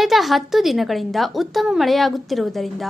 ಕಳೆದ ಹತ್ತು ದಿನಗಳಿಂದ ಉತ್ತಮ ಮಳೆಯಾಗುತ್ತಿರುವುದರಿಂದ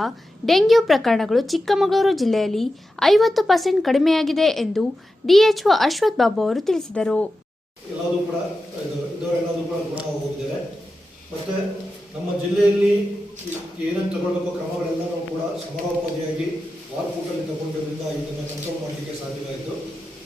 ಡೆಂಗ್ಯೂ ಪ್ರಕರಣಗಳು ಚಿಕ್ಕಮಗಳೂರು ಜಿಲ್ಲೆಯಲ್ಲಿ ಐವತ್ತು ಪರ್ಸೆಂಟ್ ಕಡಿಮೆಯಾಗಿದೆ ಎಂದು ಡಿಎಚ್ಒ ಅಶ್ವಥ್ ಬಾಬು ಅವರು ತಿಳಿಸಿದರು. ಮತ್ತೆ ನಮ್ಮ ಜಿಲ್ಲೆಯಲ್ಲಿ ಏನೇನು ತಗೊಳ್ಬೇಕು ಕ್ರಮಗಳೆಲ್ಲನೂ ಕೂಡ ಸಮರೋಪಾದಿಯಾಗಿ ವಾರ್ಪೂಟಲ್ಲಿ ತಗೊಂಡಿದ್ದರಿಂದ ಇದನ್ನು ಕಂಟ್ರೋಲ್ ಮಾಡಲಿಕ್ಕೆ ಸಾಧ್ಯವಾಯಿತು.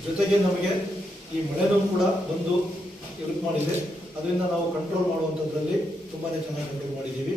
ಜೊತೆಗೆ ನಮಗೆ ಈ ಮಳೆನೂ ಕೂಡ ಬಂದು ಹೆಲ್ಪ್ ಮಾಡಿದೆ. ಅದರಿಂದ ನಾವು ಕಂಟ್ರೋಲ್ ಮಾಡುವಂಥದ್ರಲ್ಲಿ ತುಂಬಾ ಚೆನ್ನಾಗಿ ಕಂಟ್ರೋಲ್ ಮಾಡಿದ್ದೀವಿ.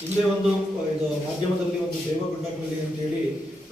ಹಿಂದೆ ಒಂದು ಇದು ಮಾಧ್ಯಮದಲ್ಲಿ ಒಂದು ದೇವಗುಂಡಗಳಲ್ಲಿ ಅಂತೇಳಿ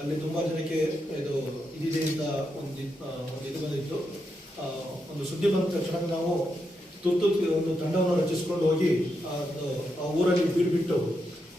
ಅಲ್ಲಿ ತುಂಬ ಜನಕ್ಕೆ ಇದು ಇದಿದೆ ಅಂತ ಒಂದು ಒಂದು ಇದು ಬಂದಿತ್ತು. ಒಂದು ಸುದ್ದಿ ಬಂದ ತಕ್ಷಣ ನಾವು ತುರ್ತು, ಒಂದು ತಂಡವನ್ನು ರಚಿಸ್ಕೊಂಡು ಹೋಗಿ ಆ ಊರಲ್ಲಿ ಬೀಡ್ಬಿಟ್ಟು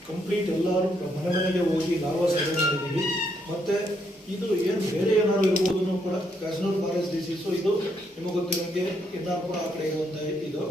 ಕಂಪ್ಲೀಟ್ ಎಲ್ಲರೂ ಮನೆ ಮನೆಗೆ ಹೋಗಿ ಲಾರ್ವಾ ಸಾಧನೆ ಮಾಡಿದ್ದೀವಿ. ಇದು ಏನು ಬೇರೆ ಏನಾದ್ರು ಇರ್ಬೋದು ಕೂಡ ಕ್ಯಾಸ್ನೂರ್ ಫಾರೆಸ್ಟ್ ಡಿಸೀಸು ಇದು ನಿಮಗೆ ಗೊತ್ತಿರೋಂಗೆ ಕೂಡ ಆ ಕಡೆ ಇರುವಂಥ ಇದು.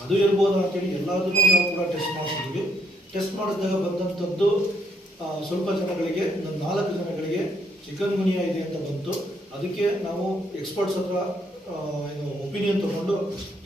ಅದು ಇರ್ಬೋದು ಅಂತೇಳಿ ಎಲ್ಲದನ್ನೂ ನಾವು ಕೂಡ ಟೆಸ್ಟ್ ಮಾಡಿಸಿದ್ವಿ ಟೆಸ್ಟ್ ಮಾಡಿದಾಗ ಬಂದಂಥದ್ದು ಸ್ವಲ್ಪ ಜನಗಳಿಗೆ ನಾಲ್ಕು ಜನಗಳಿಗೆ ಚಿಕನ್ ಗುನಿಯಾ ಇದೆ ಅಂತ ಬಂತು. ಅದಕ್ಕೆ ನಾವು ಎಕ್ಸ್ಪರ್ಟ್ಸ್ ಹತ್ರ ಏನು ಒಪಿನಿಯನ್ ತಗೊಂಡು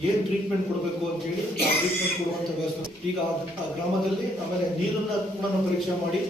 ಏನು ಟ್ರೀಟ್ಮೆಂಟ್ ಕೊಡಬೇಕು ಅಂತೇಳಿ ಆ ಟ್ರೀಟ್ಮೆಂಟ್ ಕೊಡುವಂಥ ವ್ಯವಸ್ಥೆ. ಈಗ ಆ- ಗ್ರಾಮದಲ್ಲಿ ಆಮೇಲೆ ನೀರನ್ನು ಕೂಡ ಪರೀಕ್ಷೆ ಮಾಡಿ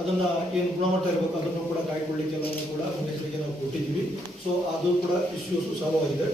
ಅದನ್ನ ಏನು ಗುಣಮಟ್ಟ ಇರಬೇಕು ಅದನ್ನು ಕೂಡ ಕಾಯ್ಕೊಳ್ಳಿಕ್ಕೆ ಎಲ್ಲನೂ ಕೂಡ ಮುನ್ನೆಚ್ಚರಿಕೆ ನಾವು ಕೊಟ್ಟಿದ್ದೀವಿ. ಸೊ ಅದು ಕೂಡ ಇಶ್ಯೂಸ್ ಸಾಲ್ವ್ ಆಗಿದೆ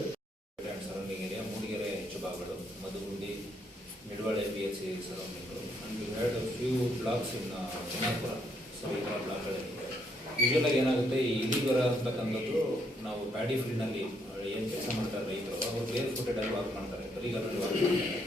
surrounding area, ಮೂಡಿಗೆರೆ ಹೆಚ್ಚು ಭಾಗಗಳು Madhugundi Midwale P C surrounding and we had few blocks in Chinnapura so ಈ ಥರ ಬ್ಲಾಕ್ಗಳಿದೆ ಯೂಶಲಾಗಿ ಏನಾಗುತ್ತೆ ಈ ಇಲಿ ಜ್ವರ ಅಂತಕ್ಕಂಥದ್ದು ನಾವು ಪ್ಯಾಡಿ ಫೀಲ್ಡ್ನಲ್ಲಿ ಏನು ಕೆಲಸ ಮಾಡ್ತಾರೆ ರೈತರು ಅವರು ಬೇರೆ ಫುಟೆಡ್ ಆಗಿ ವಾಕ್ ಮಾಡ್ತಾರೆ. ಬರಿಗಾಲಲ್ಲಿ ವಾಕ್ ಮಾಡ್ತಾರೆ.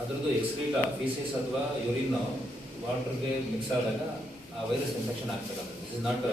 ಅದರದ್ದು ಎಕ್ಸ್ಕ್ರೀಟ ಫೀಸಿಸ್ ಅಥವಾ ಯೂರಿನ್ ವಾಟರ್ಗೆ ಮಿಕ್ಸ್ ಆದಾಗ ವೈರಸ್ ಇನ್ಫೆಕ್ಷನ್ ಆಗ್ತಕ್ಕಂಥದ್ದು ಇಸ್ ನಾಟ್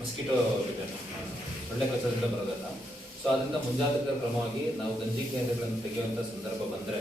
ಮಸ್ಕಿಟೋ ಸೊಳ್ಳೆ ಕಚ್ಚದಿಂದ ಬರೋದಲ್ಲ. ಸೊ ಅದರಿಂದ ಮುಂಜಾಗ್ರತಾ ಕ್ರಮವಾಗಿ ನಾವು ಗಂಜಿ ಕೇಂದ್ರಗಳನ್ನು ತೆಗೆಯುವಂಥ ಸಂದರ್ಭ ಬಂದರೆ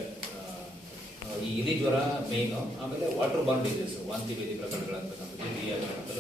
ಈ ಇಲಿ ಜ್ವರ ಮೇಯ್ನು ಆಮೇಲೆ ವಾಟರ್ ಬಾರ್ನ್ ಡಿಸೀಸ್ ವಾಂತಿ ಭೇದಿ ಪ್ರಕರಣಗಳಂತಕ್ಕಂಥದ್ದು ಈ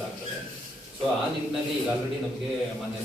ಆಗ್ತದೆ. ಸೊ ಆ ನಿಟ್ಟಿನಲ್ಲಿ ಈಗ ಆಲ್ರೆಡಿ ನಮಗೆ ಮಾನ್ಯ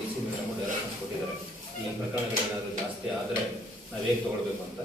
ಡಿ ಸಿ ಮೇಡಮ್ ಡೈರೆಕ್ಷನ್ಸ್ ಕೊಟ್ಟಿದ್ದಾರೆ. ಈ ಪ್ರಕರಣಗಳೇನಾದರೂ ಜಾಸ್ತಿ ಆದರೆ ನಾವು ಹೇಗೆ ತೊಗೊಳ್ಬೇಕು ಅಂತ.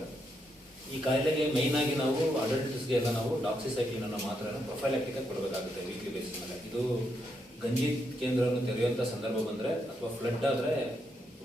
ಈ ಕಾಯಿಲೆಗೆ ಮೇಯ್ನ್ ಆಗಿ ನಾವು ಅಡಲ್ಟ್ಸ್ಗೆ ಎಲ್ಲ ನಾವು ಡಾಕ್ಸಿಸೈಕ್ಲಿನ್ ಅನ್ನೋ ಮಾತ್ರ ಪ್ರೊಫೈಲಾಕ್ಟಿಕ್ ಆಗಿ ಕೊಡಬೇಕಾಗುತ್ತೆ ವೀಕ್ಲಿ ಬೇಸಿಸ್ ಮೇಲೆ. ಇದು ಗಂಜಿ ಕೇಂದ್ರವನ್ನು ತೆರೆಯುವಂಥ ಸಂದರ್ಭ ಬಂದರೆ ಅಥವಾ ಫ್ಲಡ್ ಆದರೆ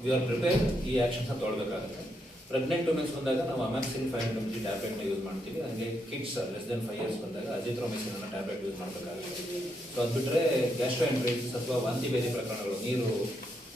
ವಿ ಆರ್ ಪ್ರಿಪೇರ್ ಈ ಆ್ಯಕ್ಷನ್ಸ್ನ ತೊಗೊಳ್ಬೇಕಾಗುತ್ತೆ. ಪ್ರೆಗ್ನೆಂಟ್ ವುಮೆನ್ಸ್ ಬಂದಾಗ ನಾವು ಅಮ್ಯಾಕ್ಸಿನ್ ಫೈವ್ ಹಂಡ್ರೆಡ್ ಜಿ ಟ್ಯಾಬ್ಲೆಟ್ನ ಯೂಸ್ ಮಾಡ್ತೀವಿ. ಹಾಗೆ kids less than five years ಬಂದಾಗ ಅಜಿಥ್ರೋಮಿಸಿನ್ ಅನ್ನೋ ಟ್ಯಾಬ್ಲೆಟ್ ಯೂಸ್ ಮಾಡಬೇಕಾಗುತ್ತೆ. ಸೊ ಅದು ಬಿಟ್ಟರೆ ಗ್ಯಾಸ್ಟ್ರೋ ಎಂಟ್ರೈಸಸ್ ಅಥವಾ ವಾಂತಿ ಬೇರೆ ಪ್ರಕರಣಗಳು, ನೀರು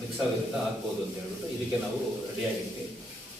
ಮಿಕ್ಸ್ ಆಗೋದ್ರಿಂದ ಆಗ್ಬೋದು ಅಂತ ಹೇಳ್ಬಿಟ್ಟು ಇದಕ್ಕೆ ನಾವು ರೆಡಿಯಾಗಿರ್ತೀವಿ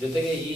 ಜೊತೆಗೆ ಈ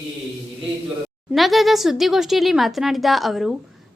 ಇಲಿ ಜ್ವರ ನಗರದ ಸುದ್ದಿಗೋಷ್ಠಿಯಲ್ಲಿ ಮಾತನಾಡಿದ ಅವರು,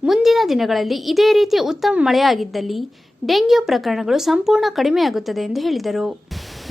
ಮುಂದಿನ ದಿನಗಳಲ್ಲಿ ಇದೇ ರೀತಿ ಉತ್ತಮ ಮಳೆಯಾಗಿದ್ದಲ್ಲಿ ಡೆಂಗ್ಯೂ ಪ್ರಕರಣಗಳು ಸಂಪೂರ್ಣ ಕಡಿಮೆಯಾಗುತ್ತದೆ ಎಂದು ಹೇಳಿದರು.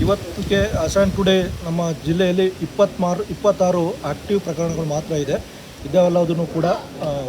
ಇವತ್ತಿಗೆ ಅಸೈನ್ ಟುಡೇ ನಮ್ಮ ಜಿಲ್ಲೆಯಲ್ಲಿ ಇಪ್ಪತ್ಮಾರು, ಇಪ್ಪತ್ತಾರು ಆಕ್ಟಿವ್ ಪ್ರಕರಣಗಳು ಮಾತ್ರ ಇದೆ. ಇದೆಲ್ಲದನ್ನು ಕೂಡ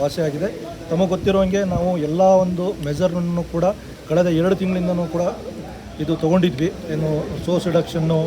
ವಾಸಿಯಾಗಿದೆ. ತಮಗೆ ಗೊತ್ತಿರೋಂಗೆ ನಾವು ಎಲ್ಲ ಒಂದು ಮೆಜರ್ನನ್ನು ಕೂಡ ಕಳೆದ ಎರಡು ತಿಂಗಳಿಂದನೂ ಕೂಡ ಇದು ತೊಗೊಂಡಿದ್ವಿ. ಏನು ಸೋರ್ಸ್ ರಿಡಕ್ಷನ್ನು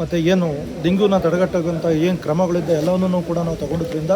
ಮತ್ತು ಏನು ಡೆಂಗ್ಯೂನ ತಡೆಗಟ್ಟುವಂಥ ಏನು ಕ್ರಮಗಳಿದೆ ಎಲ್ಲವನ್ನೂ ಕೂಡ ನಾವು ತಗೊಂಡೋದ್ರಿಂದ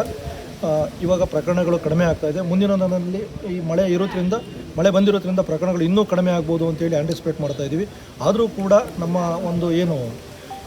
ಇವಾಗ ಪ್ರಕರಣಗಳು ಕಡಿಮೆ ಆಗ್ತಾಯಿದೆ ಮುಂದಿನ ದಿನದಲ್ಲಿ ಈ ಮಳೆ ಇರೋದ್ರಿಂದ, ಮಳೆ ಬಂದಿರೋದ್ರಿಂದ ಪ್ರಕರಣಗಳು ಇನ್ನೂ ಕಡಿಮೆ ಆಗ್ಬೋದು ಅಂತೇಳಿ ಆಂಟಿಸಿಪೇಟ್ ಮಾಡ್ತಾ ಇದ್ದೀವಿ ಆದರೂ ಕೂಡ ನಮ್ಮ ಒಂದು ಏನು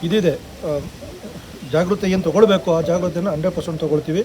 ಇದಿದೆ ಜಾಗೃತಿ ಏನು ತೊಗೊಳ್ಬೇಕು, ಆ ಜಾಗೃತಿಯನ್ನು ಹಂಡ್ರೆಡ್ ಪರ್ಸೆಂಟ್ ತೊಗೊಳ್ತೀವಿ.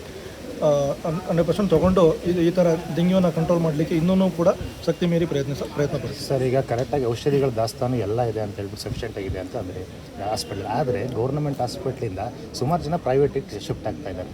ಹಂಡ್ರೆಡ್ ಪರ್ಸೆಂಟ್ ತೊಗೊಂಡು ಇದು ಈ ಥರ ಡೆಂಗ್ಯೂನ ಕಂಟ್ರೋಲ್ ಮಾಡಲಿಕ್ಕೆ ಇನ್ನೂ ಕೂಡ ಶಕ್ತಿ ಮೀರಿ ಪ್ರಯತ್ನ ಪ್ರಯತ್ನ ಪಡ್ತೀವಿ. ಸರ್ ಈಗ ಕರೆಕ್ಟಾಗಿ ಔಷಧಿಗಳ ದಾಸ್ತಾನು ಎಲ್ಲ ಇದೆ ಅಂತ ಹೇಳ್ಬಿಟ್ಟು ಸಫಿಷಿಯೆಂಟ್ ಆಗಿದೆ ಅಂತ ಅಂದರೆ ಹಾಸ್ಪಿಟಲ್ ಆದರೆ ಗೌರ್ಮೆಂಟ್ ಹಾಸ್ಪಿಟ್ಲಿಂದ ಸುಮಾರು ಜನ ಪ್ರೈವೇಟಿಗೆ ಶಿಫ್ಟ್ ಆಗ್ತಾ ಇದ್ದಾರೆ.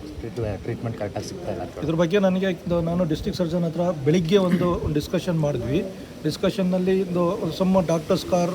ಟ್ರೀಟ್ಮೆಂಟ್ ಕರೆಕ್ಟಾಗಿ ಸಿಗ್ತಾ ಇಲ್ಲ ಇದ್ರ ಬಗ್ಗೆ ನನಗೆ ನಾನು ಡಿಸ್ಟಿಕ್ ಸರ್ಜನ್ ಹತ್ರ ಬೆಳಿಗ್ಗೆ ಒಂದು ಡಿಸ್ಕಷನ್ ಮಾಡಿದ್ವಿ. ಡಿಸ್ಕಷನ್ನಲ್ಲಿ ಇದು some doctors car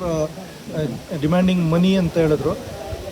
demanding money ಅಂತ ಹೇಳಿದ್ರು.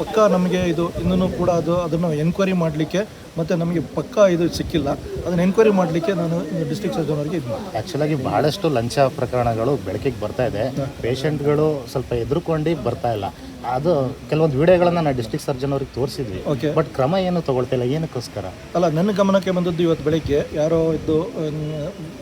ಪಕ್ಕ ನಮಗೆ ಇದು ಇನ್ನೂ ಕೂಡ ಅದು ಅದನ್ನು ಎನ್ಕ್ವೈರಿ ಮಾಡಲಿಕ್ಕೆ ಮತ್ತು ನಮಗೆ ಪಕ್ಕ ಇದು ಸಿಕ್ಕಿಲ್ಲ. ಅದನ್ನು ಎನ್ಕ್ವೈರಿ ಮಾಡಲಿಕ್ಕೆ ನಾನು ಡಿಸ್ಟ್ರಿಕ್ಟ್ ಸರ್ಜನ್ ಅವರಿಗೆ ಇದು ಆ್ಯಕ್ಚುಲಾಗಿ ಭಾಳಷ್ಟು ಲಂಚ ಪ್ರಕರಣಗಳು ಬೆಳಕಿಗೆ ಬರ್ತಾ ಇದೆ. ಪೇಷಂಟ್ಗಳು ಸ್ವಲ್ಪ ಎದುರುಕೊಂಡು ಬರ್ತಾ ಇಲ್ಲ. ಅದು ಕೆಲವೊಂದು ವಿಡಿಯೋಗಳನ್ನ ನಾನು ಡಿಸ್ಟ್ರಿಕ್ಟ್ ಸರ್ಜನ್ ಅವ್ರಿಗೆ ತೋರಿಸಿದ್ವಿ. ಓಕೆ ಬಟ್ ಕ್ರಮ ಏನು ತಗೊಳ್ತಾ ಇಲ್ಲ ಏನಕ್ಕೋಸ್ಕರ? ಅಲ್ಲ ನನ್ನ ಗಮನಕ್ಕೆ ಬಂದದ್ದು ಇವತ್ತು ಬೆಳಗ್ಗೆ ಯಾರೋ ಇದು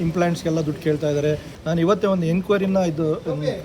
ಇಂಪ್ಲಾಂಟ್ಸ್ಗೆಲ್ಲ ದುಡ್ಡು ಕೇಳ್ತಾ ಇದ್ದಾರೆ ನಾನು ಇವತ್ತೇ ಒಂದು ಎನ್ಕ್ವೈರಿನ ಇದು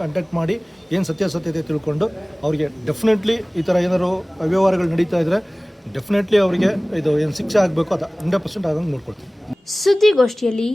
ಕಾಂಟ್ಯಾಕ್ಟ್ ಮಾಡಿ ಏನು ಸತ್ಯಾಸತ್ಯತೆ ತಿಳ್ಕೊಂಡು ಅವರಿಗೆ ಡೆಫಿನೆಟ್ಲಿ ಈ ಥರ ಏನಾದ್ರು ಅವ್ಯವಹಾರಗಳು ನಡೀತಾ ಇದ್ದರೆ ಡೆಫಿನೆಟ್ಲಿ ಅವರಿಗೆ ಇದು ಏನು ಶಿಕ್ಷೆ ಆಗಬೇಕು ಅದು ಹಂಡ್ರೆಡ್ ಪರ್ಸೆಂಟ್ ಆದಂಗೆ ನೋಡ್ಕೊಳ್ತೀನಿ. ಸುದ್ದಿಗೋಷ್ಠಿಯಲ್ಲಿ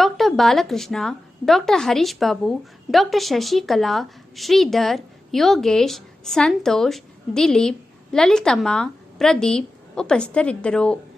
doctor Balakrishna doctor Harish Babu doctor Shashikala Sridhar Yogesh Santosh Dilip Lalithamma Pradeep ಉಪಸ್ಥಿತರಿದ್ದರು.